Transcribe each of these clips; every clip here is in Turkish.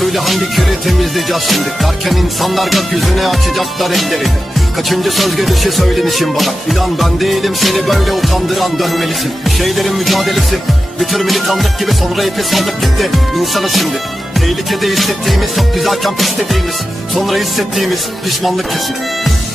söyle hangi kere temizleyeceğiz şimdi? Derken insanlar gökyüzüne açacaklar ellerini. Kaçıncı söz gelişi söylenişim bana? İnan ben değilim seni böyle utandıran dönmelisin. Bir şeylerin mücadelesi Bir tür militanlık gibi sonra ipi saldık gitti. İnsanı şimdi. Tehlikede hissettiğimiz çok güzelken pis dediğimiz Sonra hissettiğimiz pişmanlık kesin.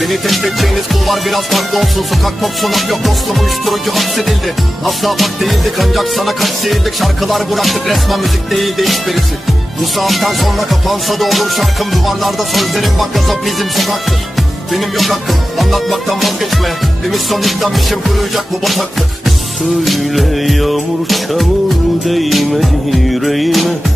Beni test edeceğiniz kullar biraz farklı olsun. Sokak pop sunak yok dostum uyuşturucu hapsedildi. Asla bak değildik ancak sana kaç seyirdik Şarkılar bıraktık. Resmen müzik değildi hiçbirisi Bu saatten sonra kapansa da olur şarkım. Duvarlarda sözlerim bak gazap bizim sokaktır. Benim yok hakkım anlatmaktan vazgeçme. Emisyon yüklenmişim kuruyacak bu bataklık. Söyle yağmur çamur değmedi yüreğime.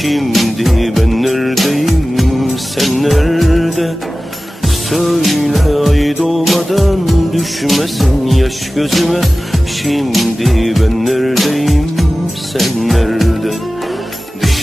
Şimdi ben neredeyim sen nerede? Söyle ay doğmadan düşmesin yaş gözüme. Şimdi ben neredeyim sen nerede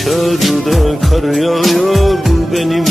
Dışarıda kar yağıyor benim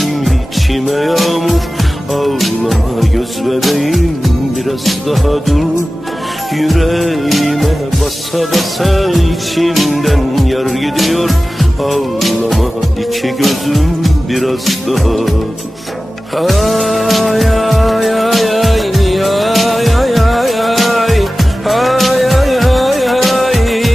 içime yağmur. Ağlama göz bebeğim biraz daha dur. Yüreğime basa basa içimden yar gidiyor. Ağlama iki gözüm biraz daha dur. Ay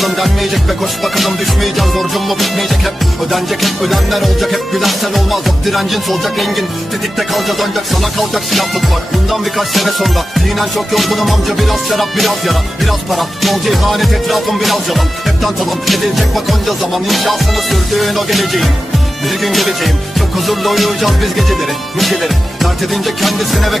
kalın denmeyecek ve koş bakalım düşmeyeceğiz borcum mu bitmeyecek hep? Ödenecek hep ödenler olacak hep. Gülersen olmaz yok direncin solacak rengin. Tetikte kalacağız ancak sana kalacak silah tutmak Bundan birkaç sene sonra dinen çok yorgunum amca. Biraz şarap biraz yara Biraz para. Bolca ihanet etrafım biraz yalan. Hepten talan edilecek bak onca zaman. İnşasını sürdüğün o geleceğin bir gün geleceğim. Çok huzurlu uyuyacağız biz geceleri Geceleri. Dert edince kendisine ve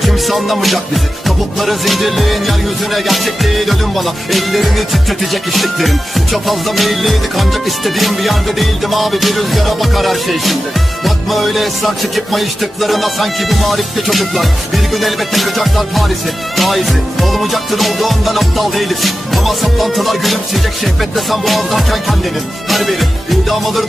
kimse anlamayacak bizi. Tabutları zincirleyin yeryüzüne gerçek değil ölüm bana. Ellerini titretecek işliklerin. Çok fazla meyilliydik ancak istediğim bir yerde değildim abi. Bir rüzgara bakar her şey şimdi. Bakma öyle esrar çekip mayıştıklarına Sanki bu marifli çocuklar. Bir gün elbet yakacaklar Paris'i Daha iyisi olmayacaktır olduğundan aptal değiliz. Ama saplantılar gülümseyecek şehvetle sen boğazlarken kendini Her biri idam alır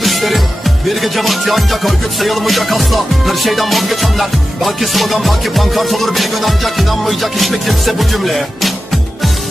düşlerin bir gece vakti ancak örgüt sayılmayacak asla. Her şeyden vazgeçenler. Belki slogan belki pankart olur. Bir gün ancak inanmayacak hiçbir kimse bu cümleye.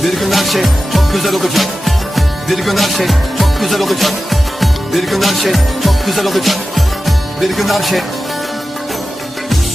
Bir gün her şey çok güzel olacak. Bir gün her şey çok güzel olacak. Bir gün her şey çok güzel olacak. Bir gün her şey.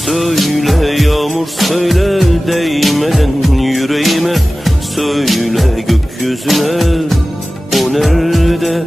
Söyle yağmur söyle değmeden yüreğime. Söyle gökyüzüne o nerede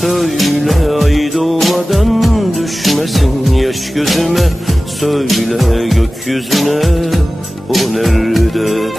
Söyle ay doğmadan düşmesin yaş gözüme. Söyle gökyüzüne o nerede?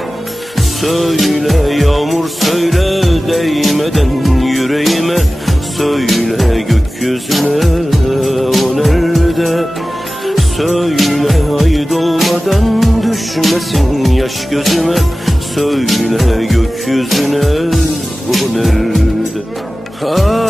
Söyle yağmur söyle değmeden yüreğime. Söyle gökyüzüne o nerede? Söyle ay doğmadan düşmesin yaş gözüme. Söyle gökyüzüne o nerede? Ay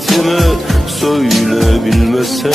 hasretime Söyle bilmesen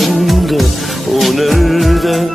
de o nerede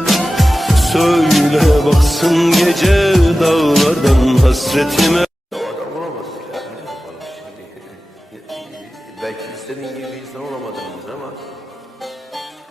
Söyle baksın gece dağlardan hasretime? Belki istediğin gibi bir insan olamadınız ama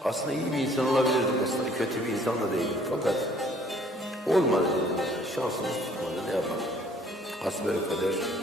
aslında iyi bir insan olabilirdim. Aslında kötü bir insan da değilim. Fakat olmadı. Şansımız tutmadı. Ne yapalım? Hasbel kader.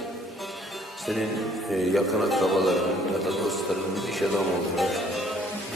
Senin e, yakın akrabaların ya da dostların iş adamı oldular.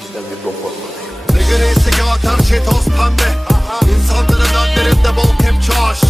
Bizden bir bok olmadı. Ne göreyse kağıt her şey toz pembe? İnsanların önlerinde bol kepçaş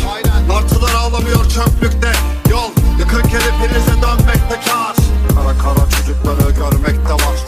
Martılar ağlamıyor çöplükte. Yol yakın kelepinize dönmekte kar Kara kara çocukları görmekte var.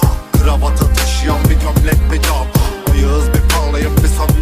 Kravatı taşıyan bir gömlekte can Ayağız bir parlayıp bir sönmekte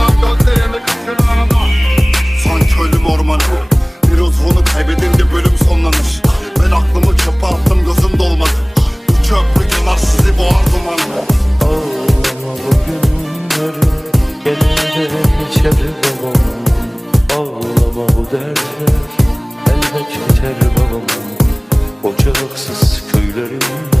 köylerimde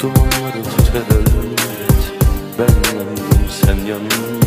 Dumanları tüter elbet. Ben yandım sen yandın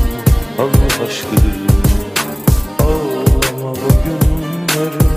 Allah aşkına Ağlama bu günleri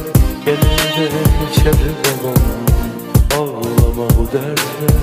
Gelince geçer babam. Ağlama bu dertler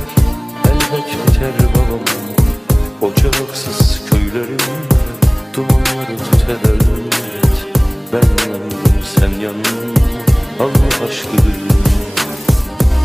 Elbet biter babam. Ocaksız köylerimde Dumanları tüter elbet. Ben yandım sen yandın Allah aşkına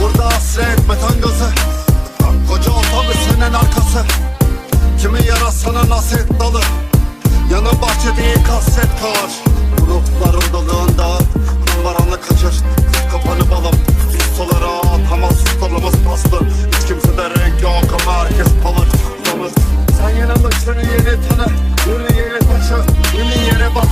Burada hasret beton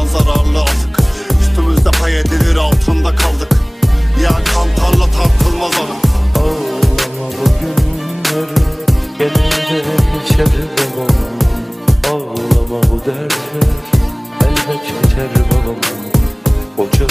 boşaltılan zararlı atık Üstümüzde pay edilir altında kaldık. Yani kantarla tartılmaz onu Ağlama bu günleri Gelince geçer babam Ağlama bu dertler Elbet biter babam Ocaksız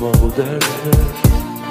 Ağlama bu dertler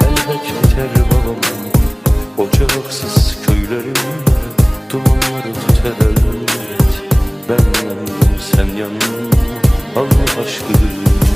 Elbet biter babam. Ocaksız köylerimde Dumanları tüter elbet. Ben yandım sen yandın Allah aşkına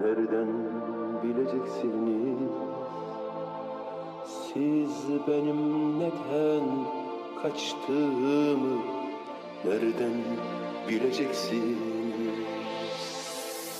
nereden bileceksiniz? Siz benim neden kaçtığımı nereden bileceksiniz?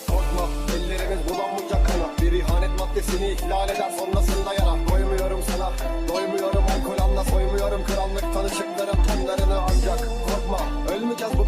Korkma ellerimiz bulanmayacak kana Bir ihanet maddesini ihlal eder sonrasında yarar Doymuyorum sana doymuyorum alkol anla Soymuyorum karanlıktan ışıkların tonlarını ancak Korkma ölmeyeceğiz bugün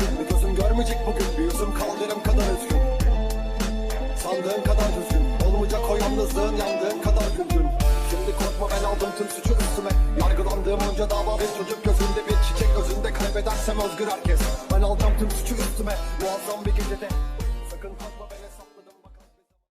yalnızlığın yandığın kadar güncün Şimdi korkma ben aldım tüm suçu üstüme. Yargılandığım onca dava bir çocuk gözünde bir çiçek Gözünde kaybedersem özgür herkes. Ben alacağım tüm suçu üstüme. Muazzam bir gecede